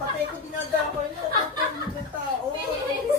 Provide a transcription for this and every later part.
Patay ko dinadamay mo. Patay mo ng tao.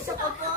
Isa ka pa.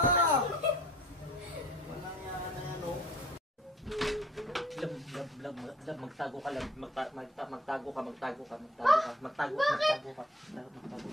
Oh. Lab, lab, lab, lab, magtago ka, lab, magta, magta, magtago ka, magtago ka, magtago ka, ah! magtago ka, magtago.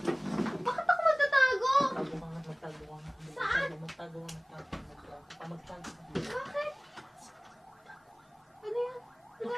Bakit ako magtatago? Magtago ka nga, magtago ka nga. Ano Saan? Magtago ka, magtago ka, magtago ka, magtago ka.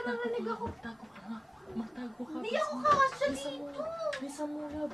Narinig ako. Magtago ka nga. Magtago ka. Hindi ako kakasya dito. Bilisan mo, lab.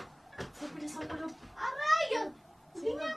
Sige, bilisan mo, lab. Aray! Hindi Sige nga.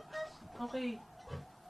Okay.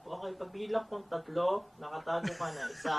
Okay, pagbilang kong tatlo, nakatago ka na. Isa,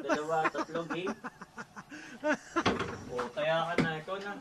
dalawa, tatlo, game. O, kaya ka na. Ikaw na.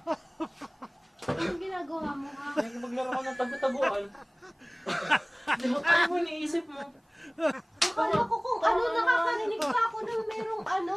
Anong ginagawa mo ha? Maglaro ka ng tago-taguan. Di ba kaya mo iniisip mo? Akala ko kung ano, nakakarinig pa ako ng merong ano,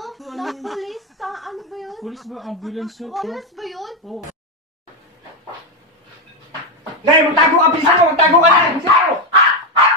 Pulis ba? Ambulance yun? Police ba yun? Oo. Dahil magtago ka, bilisan mo, magtago ka na, bilisan mo!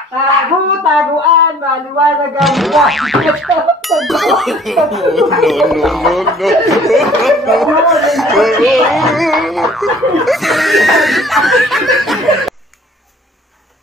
Tago, taguan, maliwanag ang buwan.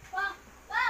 Pa! Pa!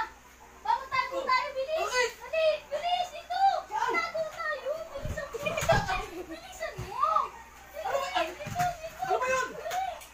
Pa, magtago tayo, bilis! Dali! Bilis! Dito! Magtago tayo! Bilisan mo! Bilisan mo! Bilis! Dito! Dito! Ano ba yun?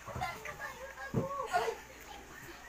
Magtago tayo! Tago!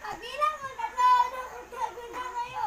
Kabilang mo na Magtago na kayo!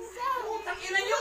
Isa! Utang ina nyo!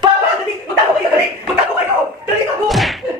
Papa, dali, magtago kayo, dali, magtago kayo! Dali, tago!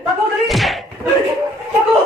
Tago, dali! Tago!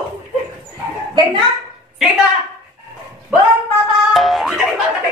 Game na? Game na! Bon, Papa! Dali, Papa, dali!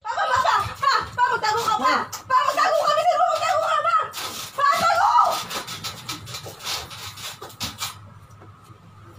Papa, Papa! Pa! Pa, magtago ka pa! Pa, magtago ka! Bilisan mo, magtago ka pa! Pa, tago!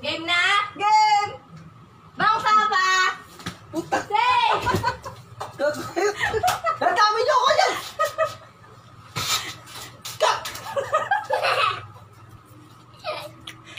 Game na? Game! Bounce ka pa! Say! Nadami niyo ako yan!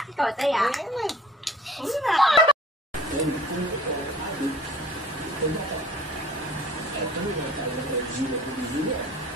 Ikaw, Taya.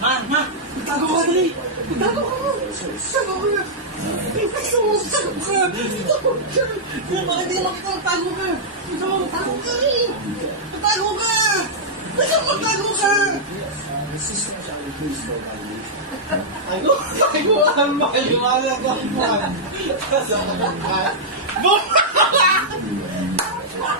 Ma, ma! Ka dali! Magtago ka mo! Tago ka!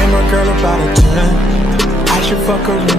I'm a 10. I should fuck Benz.